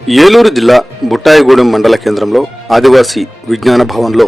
ఏలూరు జిల్లా బుట్టాయిగూడెం మండల కేంద్రంలో ఆదివాసీ విజ్ఞాన భవన్లో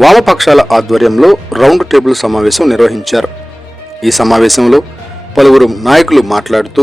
వామపక్షాల ఆధ్వర్యంలో రౌండ్ టేబుల్ సమావేశం నిర్వహించారు. ఈ సమావేశంలో పలువురు నాయకులు మాట్లాడుతూ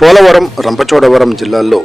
పోలవరం రంపచోడవరం జిల్లాల్లో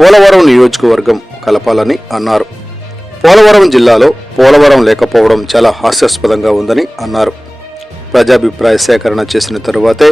పోలవరం నియోజకవర్గం కలపాలని అన్నారు. పోలవరం జిల్లాలో పోలవరం లేకపోవడం చాలా హాస్యాస్పదంగా ఉందని అన్నారు. ప్రజాభిప్రాయ సేకరణ చేసిన తరువాతే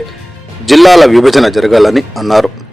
జిల్లాల విభజన జరగాలని అన్నారు.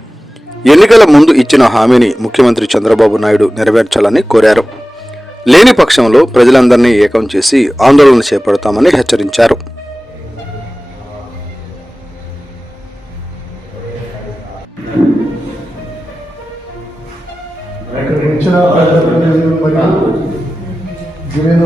ఎన్నికల ముందు ఇచ్చిన హామీని ముఖ్యమంత్రి చంద్రబాబు నాయుడు నెరవేర్చాలని కోరారు. లేని పక్షంలో ప్రజలందరినీ ఏకం చేసి ఆందోళన చేపడతామని హెచ్చరించారు.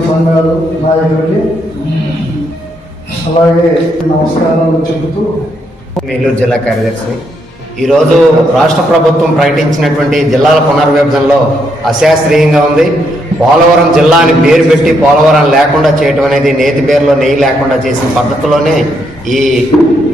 సంఘాలు నాయకులకి అలాగే నమస్కారాలు చెబుతూ నెల్లూరు జిల్లా కార్యదర్శి ఈరోజు రాష్ట్ర ప్రభుత్వం ప్రకటించినటువంటి జిల్లాల పునర్విభజనలో అశాస్త్రీయంగా ఉంది. పోలవరం జిల్లా అని పేరు పెట్టి పోలవరం లేకుండా చేయటం అనేది నేతి పేరులో నెయ్యి లేకుండా చేసిన పద్ధతిలోనే ఈ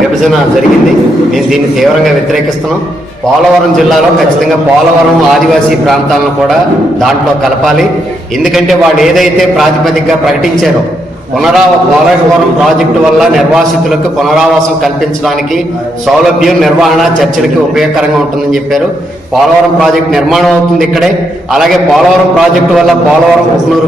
విభజన జరిగింది. మేము దీన్ని తీవ్రంగా వ్యతిరేకిస్తున్నాం. పోలవరం జిల్లాలో ఖచ్చితంగా పోలవరం ఆదివాసీ ప్రాంతాలను కూడా దాంట్లో కలపాలి. ఎందుకంటే వాళ్ళు ఏదైతే ప్రాతిపదికగా ప్రకటించారో పునరావ పోలవరం ప్రాజెక్టు వల్ల నిర్వాసితులకు పునరావాసం కల్పించడానికి సౌలభ్యం నిర్వహణ చర్చలకి ఉపయోగకరంగా ఉంటుందని చెప్పారు. పోలవరం ప్రాజెక్టు నిర్మాణం అవుతుంది ఇక్కడే. అలాగే పోలవరం ప్రాజెక్టు వల్ల పోలవరం పుట్నూరు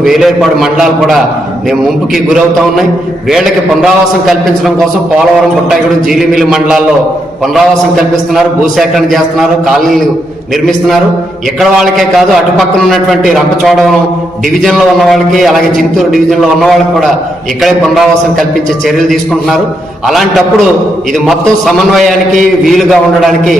వేలేరుపాడు మండలాలు కూడా నేను ముంపుకి గురవుతా ఉన్నాయి. వీళ్ళకి పునరావాసం కల్పించడం కోసం పోలవరం బుట్టాయిగూడెం జీలిమిల్లి మండలాల్లో పునరావాసం కల్పిస్తున్నారు. భూసేకరణ చేస్తున్నారు. కాలనీలు నిర్మిస్తున్నారు. ఇక్కడ వాళ్ళకే కాదు అటుపక్కన ఉన్నటువంటి రంపచోడవరం డివిజన్లో ఉన్న వాళ్ళకి అలాగే చింతూరు డివిజన్లో ఉన్న వాళ్ళకి కూడా ఇక్కడే పునరావాసం కల్పించే చర్యలు తీసుకుంటున్నారు. అలాంటప్పుడు ఇది మొత్తం సమన్వయానికి వీలుగా ఉండడానికి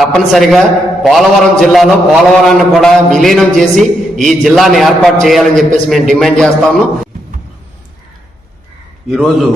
తప్పనిసరిగా పోలవరం జిల్లాలో పోలవరాన్ని కూడా విలీనం చేసి ఈ జిల్లాని ఏర్పాటు చేయాలని చెప్పేసి మేము డిమాండ్ చేస్తాము. ఈరోజు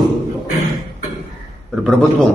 మరి ప్రభుత్వం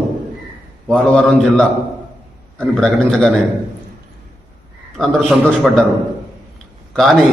పోలవరం జిల్లా అని ప్రకటించగానే అందరూ సంతోషపడ్డారు. కానీ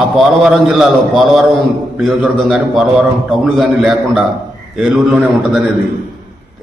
ఆ పోలవరం జిల్లాలో పోలవరం నియోజకవర్గం కానీ పోలవరం టౌన్ కానీ లేకుండా ఏలూరులోనే ఉంటుందనేది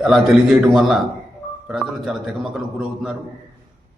అలా తెలియజేయటం వల్ల ప్రజలు చాలా తెగమక్కలకు గురవుతున్నారు.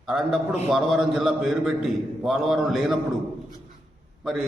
అలాంటప్పుడు పోలవరం జిల్లా పేరు పెట్టి పోలవరం లేనప్పుడు మరి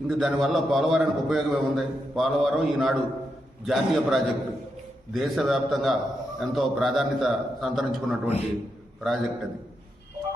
ఇందు దానివల్ల పోలవరానికి ఉపయోగం ఏముంది? పోలవరం ఈనాడు జాతీయ ప్రాజెక్టు దేశవ్యాప్తంగా ఎంతో ప్రాధాన్యత సంతరించుకున్నటువంటి ప్రాజెక్ట్ అది.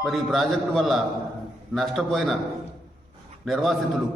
మరి ఈ ప్రాజెక్టు వల్ల నష్టపోయిన నిర్వాసితులు.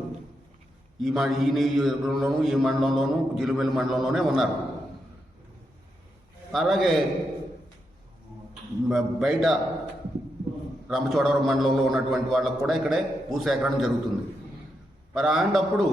ఈ మా ఈ నియోజకవర్గంలోనూ ఈ మండలంలోనూ జిలుబెల్లి మండలంలోనే ఉన్నారు. అలాగే బయట రామచోడవరం మండలంలో ఉన్నటువంటి వాళ్ళకు కూడా ఇక్కడే భూసేకరణ జరుగుతుంది. మరి అలాంటప్పుడు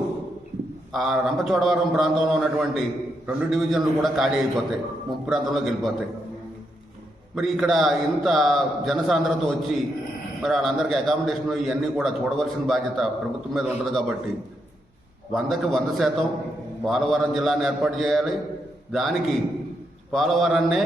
ఆ రంపచోడవరం ప్రాంతంలో ఉన్నటువంటి రెండు డివిజన్లు కూడా ఖాళీ అయిపోతాయి. ముప్పు ప్రాంతంలోకి వెళ్ళిపోతాయి. మరి ఇక్కడ ఇంత జనసాంద్రత వచ్చి మరి వాళ్ళందరికీ అకామిడేషన్ ఇవన్నీ కూడా చూడవలసిన బాధ్యత ప్రభుత్వం మీద ఉంటుంది కాబట్టి వందకి వంద శాతం పోలవరం జిల్లాని ఏర్పాటు చేయాలి. దానికి పోలవరాన్నే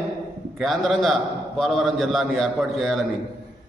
కేంద్రంగా పోలవరం జిల్లాని ఏర్పాటు చేయాలని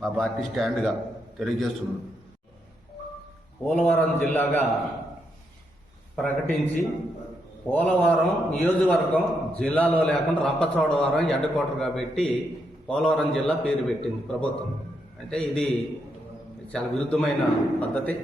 మా పార్టీ స్టాండ్గా తెలియజేస్తున్నాం పోలవరం జిల్లాగా ప్రకటించి పోలవరం నియోజకవర్గం జిల్లాలో లేకుండా రంపచోడవరం ఎడ్డకోటగా పెట్టి పోలవరం జిల్లా పేరు పెట్టింది ప్రభుత్వం. అంటే ఇది చాలా విరుద్ధమైన పద్ధతి.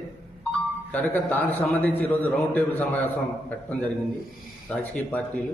కనుక దానికి సంబంధించి ఈరోజు రౌండ్ టేబుల్ సమావేశం పెట్టడం జరిగింది. రాజకీయ పార్టీలు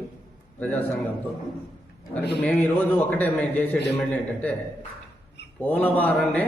ప్రజాసంఘంతో. కనుక మేము ఈరోజు ఒకటే మేము చేసే డిమాండ్ ఏంటంటే పోలవరాన్నే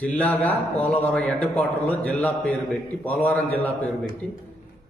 జిల్లాగా పోలవరం హెడ్ క్వార్టర్లో జిల్లా పేరు పెట్టి పోలవరం జిల్లా పేరు పెట్టి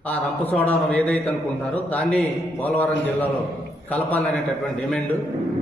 ఆ రంపచోడవరం ఏదైతే అనుకుంటారో దాన్ని పోలవరం జిల్లాలో కలపాలనేటటువంటి డిమాండ్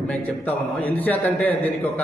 మేము చెప్తా ఉన్నాం. ఎందుచేతంటే దీనికి ఒక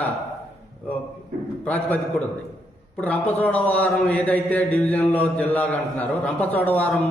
ప్రాతిపదిక కూడా ఉంది. ఇప్పుడు రంపచోడవరం ఏదైతే డివిజన్లో జిల్లాగా అంటున్నారో రంపచోడవరం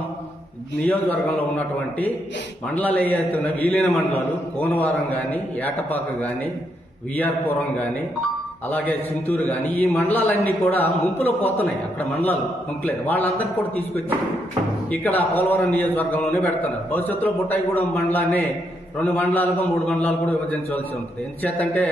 నియోజకవర్గంలో ఉన్నటువంటి మండలాలు ఏవైతే ఉన్నాయో విలీన మండలాలు కోనవరం కానీ ఏటపాక కానీ విఆర్పురం కానీ అలాగే చింతూరు కానీ ఈ మండలాలన్నీ కూడా ముంపులో పోతున్నాయి. అక్కడ మండలాలు ముంపులేదు. వాళ్ళందరినీ కూడా తీసుకొచ్చి ఇక్కడ పోలవరం నియోజకవర్గంలోనే పెడుతున్నారు. భవిష్యత్తులో బుట్టాయిగూడెం మండలాన్ని రెండు మండలాలుగా మూడు మండలాలు కూడా విభజించవలసి ఉంటుంది. ఎందుచేతంటే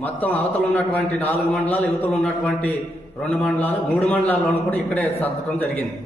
మొత్తం అవతలు ఉన్నటువంటి నాలుగు మండలాలు యువతలు ఉన్నటువంటి రెండు మండలాలు మూడు మండలాల్లోనూ కూడా ఇక్కడే సర్దటం జరిగింది.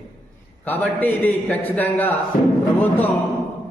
కాబట్టి ఇది ఖచ్చితంగా ప్రభుత్వం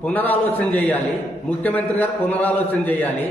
పునరాలోచన చేయాలి. ముఖ్యమంత్రి గారు పునరాలోచన చేయాలి.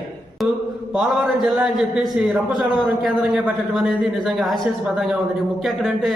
పోలవరం జిల్లా అని చెప్పేసి రంపచోడవరం కేంద్రంగా పెట్టడం అనేది నిజంగా హాస్యాస్పదంగా ఉంది. ముక్కు ముఖ్య ఎక్కడంటే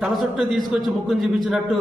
తల చుట్టూ తీసుకొచ్చి ముక్కును చూపించినట్టు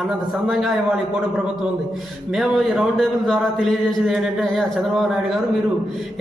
అన్నంత సందంగా ఇవాళ ఈ కూటమి ప్రభుత్వం ఉంది. మేము ఈ రౌండ్ టేబుల్ ద్వారా తెలియజేసేది ఏంటంటే అయ్యా చంద్రబాబు నాయుడు గారు మీరు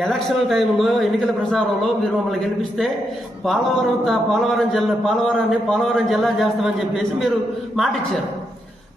ఎలక్షన్ టైంలో ఎన్నికల ప్రచారంలో మీరు మమ్మల్ని గెలిపిస్తే పోలవరం పోలవరం జిల్లా పోలవరాన్ని పోలవరం జిల్లా చేస్తామని చెప్పేసి మీరు మాట ఇచ్చారు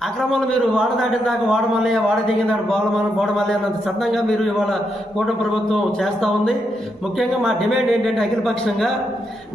అక్రమాలు మీరు వాడ దాటిన దాకా వాడమల్లే వాడ దిగిన దాకా బోడమల్ల బోడమల్లే అన్నంత సత్తంగా మీరు ఇవాళ కూటమి ప్రభుత్వం చేస్తూ ఉంది. ముఖ్యంగా మా డిమాండ్ ఏంటంటే అఖిలపక్షంగా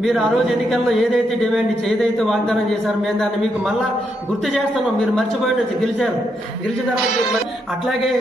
మీరు ఆ రోజు ఎన్నికల్లో ఏదైతే డిమాండ్ ఇచ్చి ఏదైతే వాగ్దానం చేశారో మేము దాన్ని మీకు మళ్ళా గుర్తు చేస్తున్నాం. మీరు మర్చిపోయి గెలిచారు. గెలిచిన తర్వాత అట్లాగే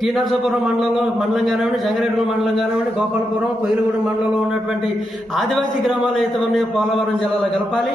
టీ నరసాపురం మండలంలో మండలం కానివ్వండి జంగారెడ్డి మండలం కానివ్వండి గోపాలపురం కొయ్యలగూడెం మండలంలో ఉన్నటువంటి ఆదివాసీ గ్రామాలు అయితే ఉన్నాయో పోలవరం జిల్లాలో కలపాలి.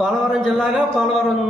పోలవరం జిల్లాగా పోలవరం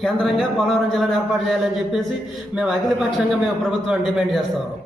కేంద్రంగా పోలవరం జిల్లాను ఏర్పాటు చేయాలని చెప్పేసి మేము అఖిలపక్షంగా మేము ప్రభుత్వాన్ని డిమాండ్ చేస్తాము